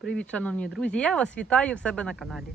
Привіт, шановні друзі! Я вас вітаю в себе на каналі.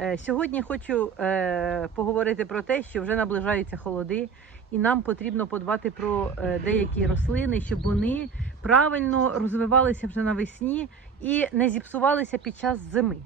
Е, Сьогодні хочу е, поговорити про те, що вже наближаються холоди, і нам потрібно подбати про е, деякі рослини, щоб вони правильно розвивалися вже навесні і не зіпсувалися під час зими.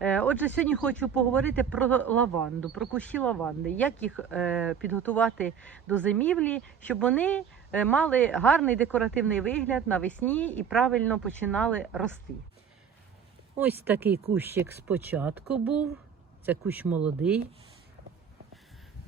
Е, Отже, сьогодні хочу поговорити про лаванду, про кущі лаванди, як їх е, підготувати до зимівлі, щоб вони е, мали гарний декоративний вигляд навесні і правильно починали рости. Ось такий кущик спочатку був. Це кущ молодий.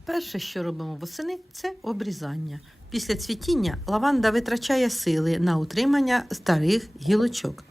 Перше, що робимо восени, це обрізання. Після цвітіння лаванда витрачає сили на утримання старих гілочок.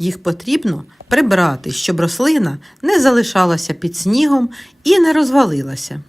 Їх потрібно прибрати, щоб рослина не залишалася під снігом і не розвалилася.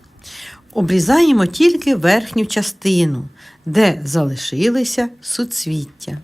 Обрізаємо тільки верхню частину, де залишилися суцвіття.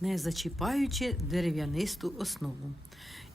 не зачіпаючи дерев'янисту основу.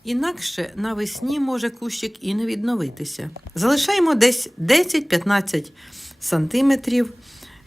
Інакше навесні може кущик і не відновитися. Залишаємо десь 10-15 сантиметрів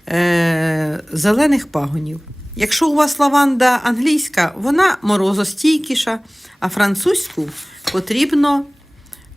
е- зелених пагонів. Якщо у вас лаванда англійська, вона морозостійкіша, а французьку потрібно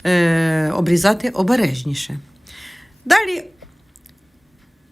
е- обрізати обережніше. Далі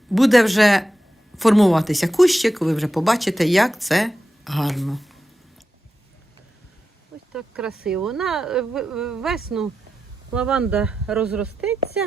буде вже формуватися кущик, ви вже побачите, як це гарно. Ось так красиво. На весну лаванда розростеться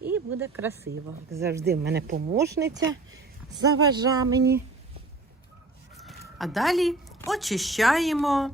і буде красиво. Завжди в мене помощниця заважа мені. А далі очищаємо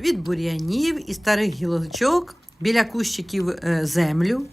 від бур'янів і старих гілочок біля кущиків е, землю.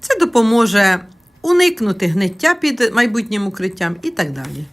Це допоможе уникнути гниття під майбутнім укриттям і так далі.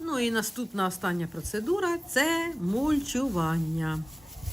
Ну і наступна остання процедура це мульчування.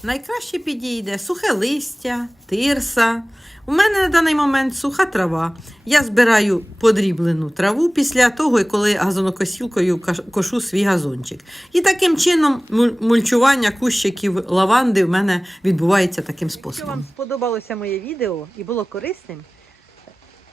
Найкраще підійде сухе листя, тирса. У мене на даний момент суха трава. Я збираю подріблену траву після того, коли газонокосілкою кошу свій газончик. І таким чином мульчування кущиків лаванди в мене відбувається таким способом. Якщо вам сподобалося моє відео і було корисним,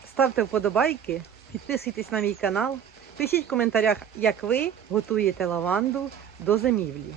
ставте вподобайки, підписуйтесь на мій канал, пишіть в коментарях, як ви готуєте лаванду до зимівлі.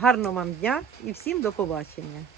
Гарного вам дня і всім до побачення!